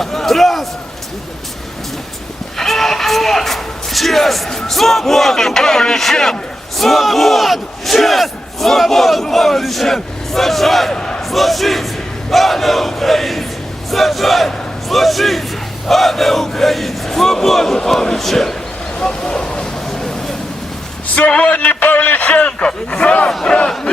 Раз! Раз! Честь! Свобода!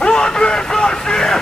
Одвіжався!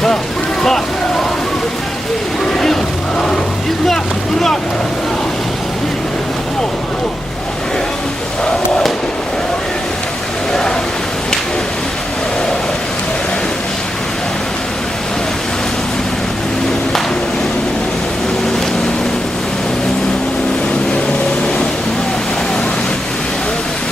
the bus.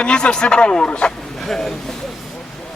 поверніться всі праворуч.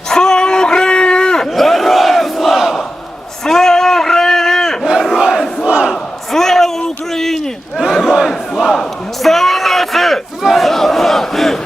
Слава Україні! Героям слава! Слава Україні! Героям слава! Слава Україні! Героям слава! Слава нації! Слава правді!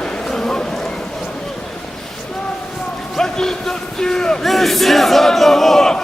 Один за всіх! І всі за того!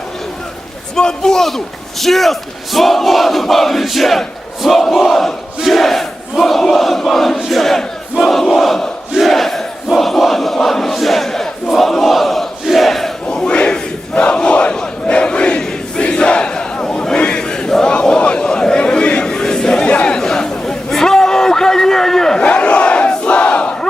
Свободу! Чесно! Свободу повлечем! Свободу!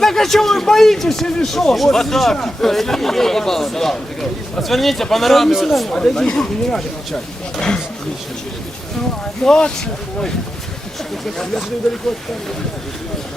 Так а чего вы боитесь или что? Вот. Вот так. Разверните панораму. Подойдите, не надо кричать. Точно.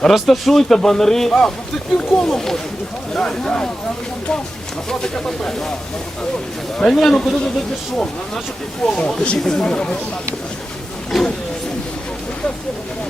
Розташуйте банери. А, ну ты пинком может. Та ні, ну куди ти пішов? На нашу піколу.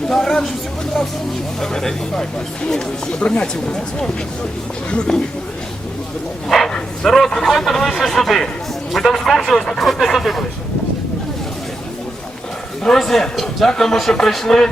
Да, раньше. Обронять его. Народ, виходьте ближче сюди. Ви там скупчились, підходьте сюди ближче. Друзі, дякуємо, що прийшли.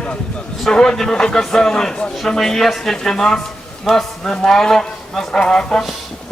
Сьогодні ми показали, що ми є, скільки нас. Нас немало, нас багато.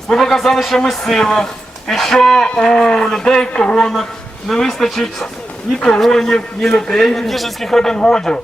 Ми показали, що ми сила. І що у людей в погонах не вистачить ні погонів, ні людей, ні ніжинських Робінгудів,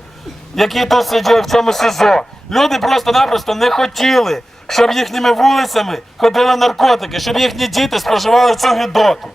які тут сидять в цьому СИЗО. Люди просто-напросто не хотіли, щоб їхніми вулицями ходили наркотики, щоб їхні діти споживали цю гідоту.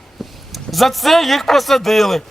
За це їх посадили.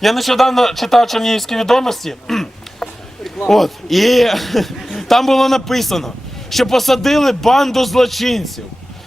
Я нещодавно читав Чернігівські відомості. От, і там було написано, що посадили банду злочинців.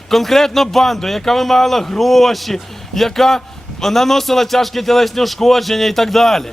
Конкретно банду, яка вимагала гроші, яка наносила тяжкі тілесні ушкодження і так далі.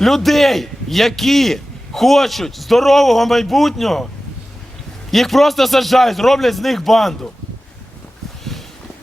Людей, які хочуть здорового майбутнього, їх просто саджають, роблять з них банду.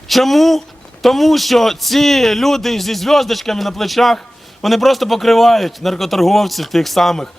Чому? Тому що ці люди зі зв'язочками на плечах, вони просто покривають наркоторговців тих самих.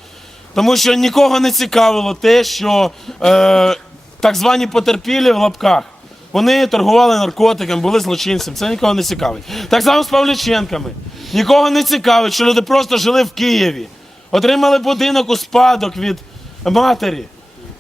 Тому що нікого не цікавило те, що е, так звані потерпілі в лапках. Вони торгували наркотиками, були злочинцями. Це нікого не цікавить. Так само з Павліченками. Нікого не цікавить, що люди просто жили в Києві, отримали будинок у спадок від матері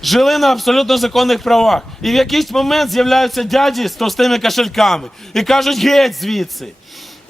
жили на абсолютно законних правах. І в якийсь момент з'являються дяді з товстими кошельками і кажуть геть звідси.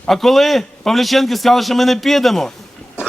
А коли Павліченки сказали, що ми не підемо,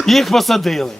їх посадили.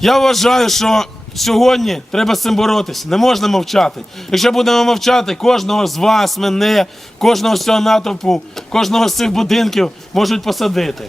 Я вважаю, що сьогодні треба з цим боротися. Не можна мовчати. Якщо будемо мовчати, кожного з вас, мене, кожного з цього натовпу, кожного з цих будинків можуть посадити.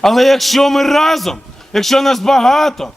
Але якщо ми разом, якщо нас багато,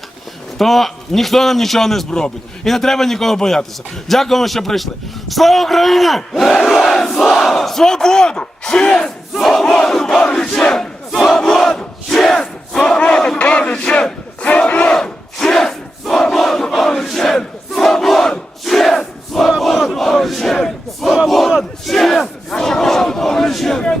то ніхто нам нічого не зробить. І не треба нікого боятися. Дякуємо, що прийшли. Слава Україні! Героям слава! Свободу! Честь! Свободу Павліченко! Свободу! Честь! Свободу Павліченко! Свободу! Честь! Свободу Павліченко! Свободу! Честь! Свободу Павліченко! Свободу! Честь! Свободу Павліченко!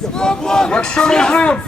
Свободу! Якщо режим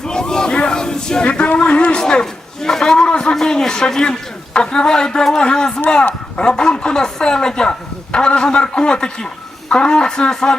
є ідеологічним в тому розумінні, що він покриває ідеологію зла, рабунку населення, продажу наркотиків,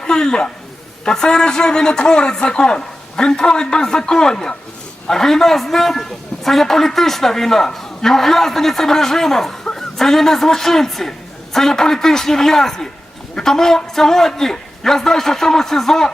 корупцію, то цей режим і не творить закон, він творить беззаконня. А війна з ним це є політична війна. І ув'язнені цим режимом це є не злочинці, це є політичні в'язні. І тому сьогодні я знаю, що в цьому СІЗО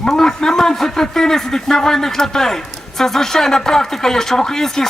Мабуть, не менше третини сидить невинних людей. Це звичайна практика є, що в українських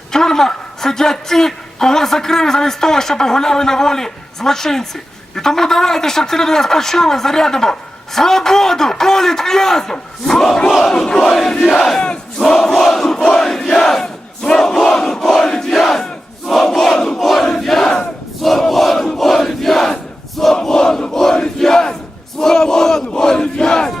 тюрмах сидять ті, кого закрили замість того, щоб гуляли на волі злочинці. І тому давайте, щоб ці люди нас почули, зарядимо свободу політв'язням! Свободу політв'язням! Свободу політв'язням! Свободу політв'язням! Свободу політв'язням! Свободу політв'язням! Свободу політв'язням! Свободу політв'язням!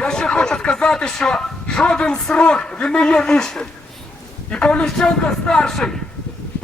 Я ще хочу сказати, що жоден срок він не є вічним. І Павліченко старший,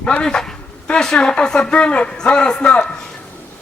навіть те, що його посадили зараз на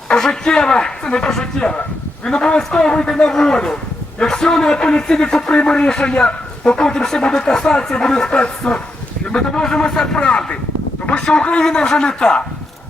пожиттєве, це не пожиттєве. Він обов'язково вийде на волю. Якщо не апеляційний суд прийме рішення, то потім ще буде касація, буде спецсуд. І ми доможемося правди. Тому що Україна вже не та.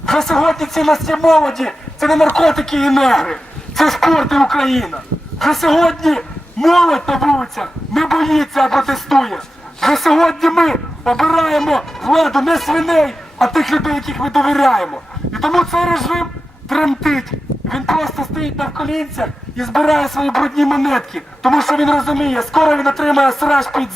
Вже сьогодні цінності молоді це не наркотики і негри, це спорт і Україна. Вже сьогодні молодь на вулицях не боїться, а протестує. Вже сьогодні ми обираємо владу не свиней, а тих людей, яких ми довіряємо. І тому цей режим тремтить. Він просто стоїть на колінцях і збирає свої брудні монетки, тому що він розуміє, скоро він отримає сраж під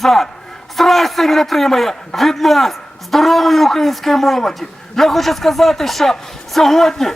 зад. Сраж цей він отримає від нас, здорової української молоді. Я хочу сказати, що сьогодні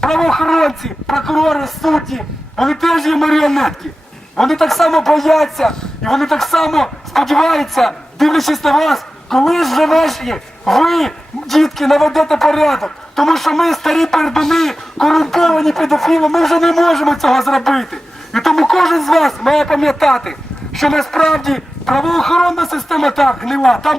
правоохоронці, прокурори, судді, вони теж є маріонетки. Вони так само бояться і вони так само сподіваються, дивлячись на вас, коли ж же ваші ви, дітки, наведете порядок. Тому що ми старі пердуни, корумповані педофіли, ми вже не можемо цього зробити. І тому кожен з вас має пам'ятати, що насправді правоохоронна система так гнила, там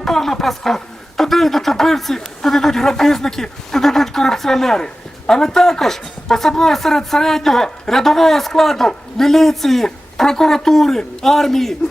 повно паскуд. Туди йдуть убивці, туди йдуть грабіжники, туди йдуть корупціонери. Але також, особливо серед середнього рядового складу міліції, прокуратури, армії.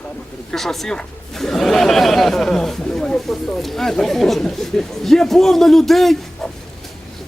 Ти що, сів? Є повно людей,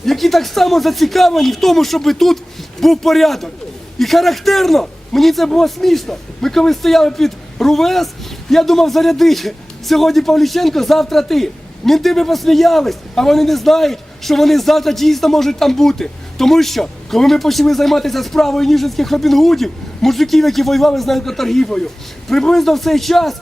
які так само зацікавлені в тому, щоб тут був порядок. І характерно, мені це було смішно. Ми коли стояли під Рувес, я думав зарядити. Сьогодні Павліченко, завтра ти. Мінти би посміялись, а вони не знають, що вони завтра дійсно можуть там бути. Тому що, коли ми почали займатися справою ніжинських Робінгудів, мужиків, які воювали з наркоторгівлею, приблизно в цей час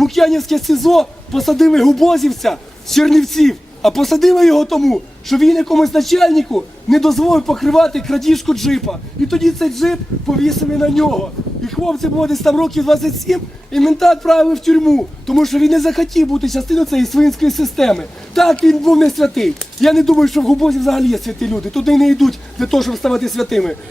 Лук'янівське СІЗО посадили губозівця з Чернівців. А посадили його тому, що він якомусь начальнику не дозволив покривати крадіжку джипа. І тоді цей джип повісили на нього. І хлопці було десь там років 27, і мента відправили в тюрму, тому що він не захотів бути частиною цієї свинської системи. Так він був не святий. Я не думаю, що в Губозі взагалі є святі люди. Туди не йдуть для того, щоб ставати святими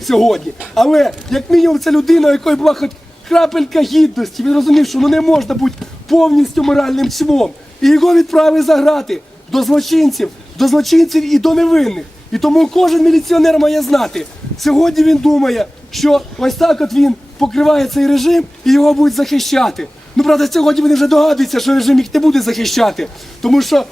сьогодні. Але як мінімум це людина, якої була хоч крапелька гідності. Він розумів, що ну не можна бути повністю моральним чмом. І його відправили за грати до злочинців, до злочинців і до невинних. І тому кожен міліціонер має знати. Сьогодні він думає, що ось так от він покриває цей режим і його будуть захищати. Ну, правда, сьогодні вони вже догадуються, що режим їх не буде захищати, тому що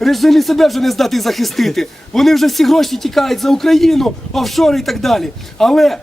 режим і себе вже не здатний захистити. Вони вже всі гроші тікають за Україну, офшори і так далі. Але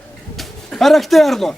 характерно,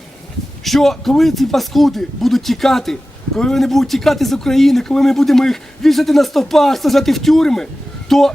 що коли ці паскуди будуть тікати, коли вони будуть тікати з України, коли ми будемо їх вішати на стовпах, сажати в тюрми, то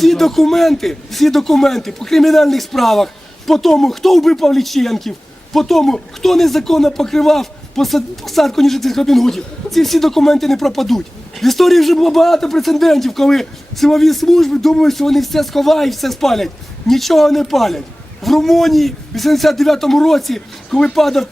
всі документи, всі документи по кримінальних справах, по тому, хто вбив Павліченків, по тому, хто незаконно покривав посад- посадку ніжицьких Робінгудів, ці всі документи не пропадуть. В історії вже було багато прецедентів, коли силові служби думають, що вони все сховають, все спалять. Нічого не палять. В Румунії в 89-му році, коли падав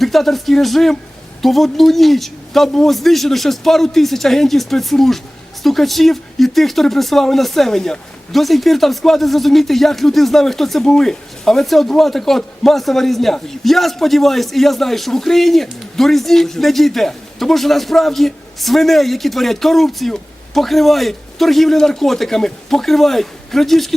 диктаторський режим, то в одну ніч там було знищено щось пару тисяч агентів спецслужб, стукачів і тих, хто репресували населення. До сих пір там складно зрозуміти, як люди знали, хто це були. Але це от була така от масова різня. Я сподіваюся, і я знаю, що в Україні до різні не дійде. Тому що насправді свиней, які творять корупцію, покривають торгівлю наркотиками, покривають крадіжки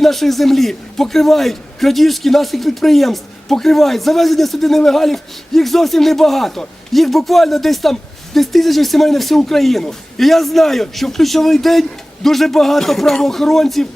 нашої землі, покривають крадіжки наших підприємств, покривають завезення сюди нелегалів. Їх зовсім небагато. Їх буквально десь там десь тисячі сімей на всю Україну. І я знаю, що в ключовий день дуже багато правоохоронців,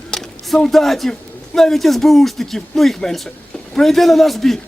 солдатів, навіть СБУшників, ну їх менше, прийде на наш бік.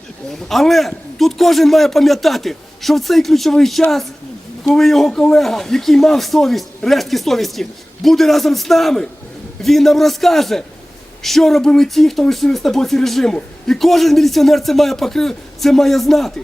Але тут кожен має пам'ятати, що в цей ключовий час коли його колега, який мав совість, рештки совісті, буде разом з нами, він нам розкаже, що робили ті, хто лишились на боці режиму. І кожен міліціонер це має покри... це має знати.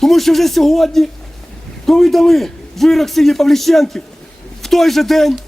Тому що вже сьогодні, коли дали вирок сім'ї Павліченків, в той же день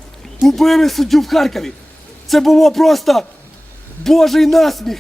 убили суддю в Харкові. Це було просто Божий насміх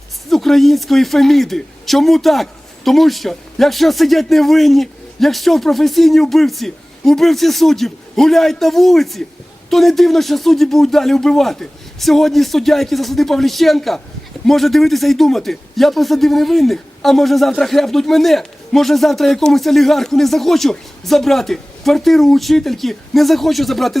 з української феміди. Чому так? Тому що якщо сидять невинні, якщо професійні вбивці, вбивці суддів гуляють на вулиці, то не дивно, що судді будуть далі вбивати. Сьогодні суддя, який засудив Павліченка, може дивитися і думати, я посадив невинних, а може завтра хряпнуть мене, може завтра якомусь олігарху не захочу забрати квартиру у учительки, не захочу забрати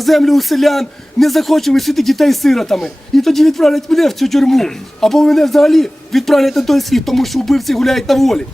землю у селян, не захочу лишити дітей сиротами. І тоді відправлять мене в цю тюрму. Або мене взагалі відправлять на той світ, тому що вбивці гуляють на волі.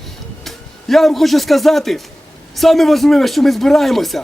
Я вам хочу сказати, саме важливе, що ми збираємося,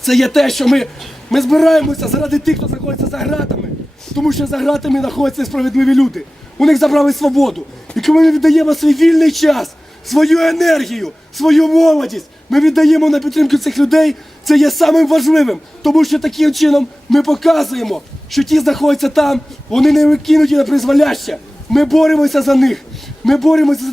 це є те, що ми, ми збираємося заради тих, хто знаходиться за гратами. Тому що за гратами знаходяться справедливі люди. У них забрали свободу. І коли ми віддаємо свій вільний час, свою енергію, свою молодість, ми віддаємо на підтримку цих людей, це є самим важливим. Тому що таким чином ми показуємо, що ті знаходяться там, вони не викинуті на призволяще. Ми боремося за них. Ми боремося за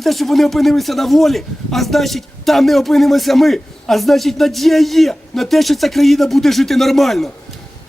те, щоб вони опинилися на волі, а значить, там не опинимося ми. А значить, надія є на те, що ця країна буде жити нормально.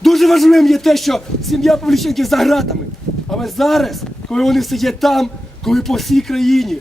Дуже важливим є те, що сім'я Павліченків за гратами. Але зараз, коли вони сидять там, коли по всій країні,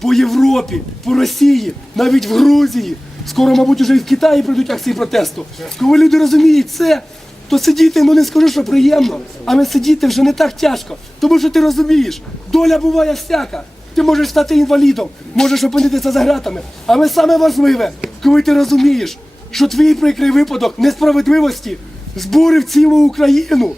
по Європі, по Росії, навіть в Грузії, скоро, мабуть, уже і в Китаї прийдуть акції протесту. Коли люди розуміють це, то сидіти, ну не скажу, що приємно, але сидіти вже не так тяжко. Тому що ти розумієш, доля буває всяка. Ти можеш стати інвалідом, можеш опинитися за гратами. Але саме важливе, коли ти розумієш, що твій прикрий випадок несправедливості збурив цілу Україну,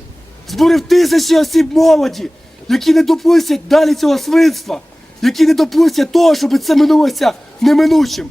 збурив тисячі осіб молоді, які не допустять далі цього свинства, які не допустять того, щоб це минулося неминучим.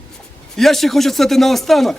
Я ще хочу сказати наостанок,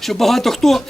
що багато хто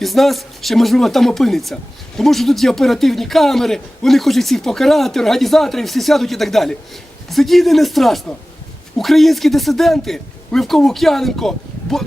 із нас ще можливо там опиниться. Тому що тут є оперативні камери, вони хочуть всіх покарати, організатори, всі сядуть і так далі. Сидіти не страшно. Українські дисиденти, Левко Лук'яненко,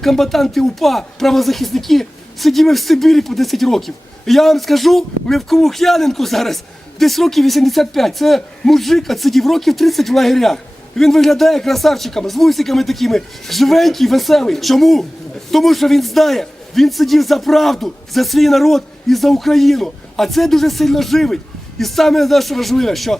комбатанти УПА, правозахисники сиділи в Сибірі по 10 років. Я вам скажу, Левко Лук'яненко зараз десь років 85. Це мужик, сидів років 30 в лагерях. Він виглядає красавчиком, з вусиками такими, живенький, веселий. Чому? Тому що він знає, він сидів за правду, за свій народ і за Україну. А це дуже сильно живить. І саме наше важливе, що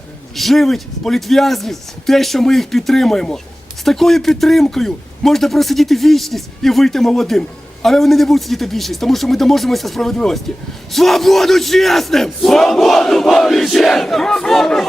живить політв'язнів те, що ми їх підтримуємо. З такою підтримкою можна просидіти вічність і вийти молодим. Але вони не будуть сидіти вічність, тому що ми доможемося справедливості. Свободу чесним! Свободу Павліченка! Свободу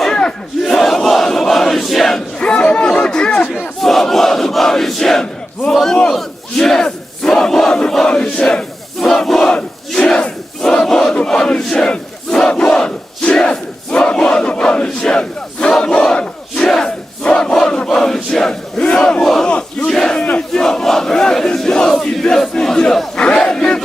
Павліченка! Свободу Павліченка! Свободу! Честь! Свободу Павліченка! Свободу! Павліченка! Свободу! свободу Павліченко! Свободу! Честь! Свободу Павліченко!